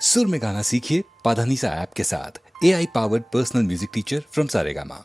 सुर में गाना सीखिए पाधानीसा ऐप के साथ A I powered personal music teacher from Saregama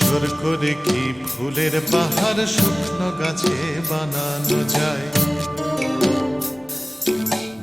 জোর করে কি ফুলের বাহার শুকনো গাছে বানানো যায়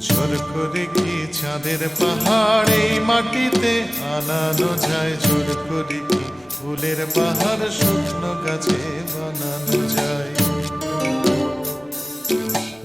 জোর করে কি চাঁদের পাহাড় এই মাটিতে আনানো যায় জোর করে কি ফুলের বাহার শুকনো গাছে বানানো যায়।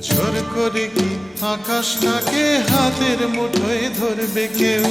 জোর করে কি আকাশটাকে হাতের মুঠোয় ধরবে কেউ?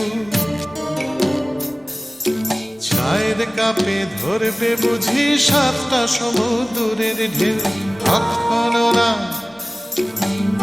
ছায়ের কাপে ধরবে বুঝি সাতটা সমুদ্রের ঢেউ। কখনো না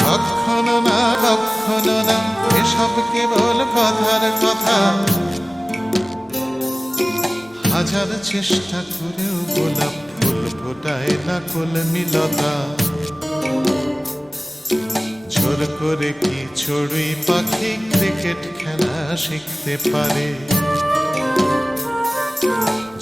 কখনো না কখনো না, এসব কেবল কথার কথা। হাজার চেষ্টা করেও গোলাপ ফুল ফোটায় না কলমিলতা। জোর করে কি চড়ুই পাখি ক্রিকেট খেলা শিখতে পারে?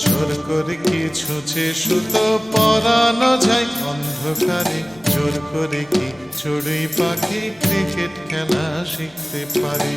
জোর করে কি ছুঁচে সুতো পরানো যায় অন্ধকারে জোর করে কি চড়ুই পাখি ক্রিকেট খেলা শিখতে পারে?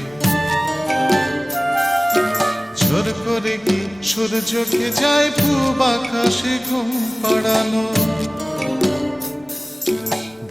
জোর করে কি সূর্যকে যায় পূব আকাশে ঘুম পাড়ানো?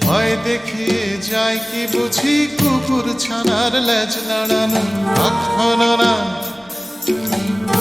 ভয় দেখিয়ে যায় কি বুঝি কুকুর ছানার লেজ নাড়ানো? কখনো না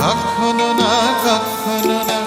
কখনো না কখনো না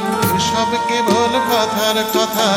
সব কেবল কথার কথা।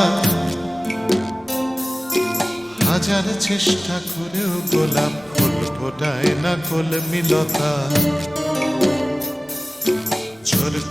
হাজার চেষ্টা করেও গোলাপ ফুল ফোটায় না কলমিলতা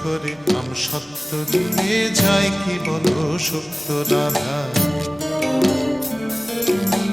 করে আম সত্য দিয়ে যায় কি বলো সত্য রাধা?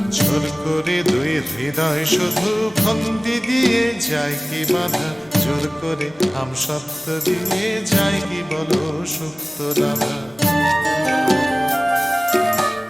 জোর করে দুই হৃদয় শুধু ফন্দি দিয়ে যায় কি বাধা? জোর করে আম সত্য দিয়ে যায় কি বলো সুপ্ত রাধা?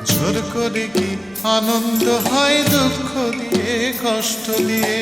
জোর করে কি আনন্দ হয়, দুঃখ দিয়ে, কষ্ট দিয়ে?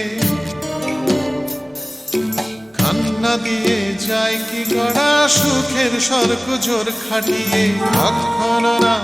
কান্না দিয়ে যায় কি গড়া সুখের স্বর্গ জোর খাটিয়ে কখনো না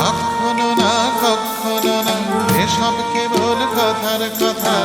কখনো না কখনো না। এসব কেবল কথার কথা।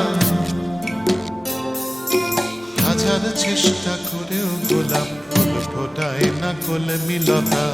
হাজার চেষ্টা করেও গোলাপ ফুল ফোটায় না কলমিলতা।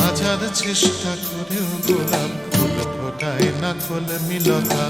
হাজার চেষ্টা করেও গোলাপ ফুল ফোটায় না কলমিলতা।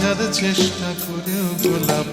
বোঝার চেষ্টা করেও গোলাপ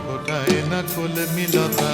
ফোটায় না কোল মিলতা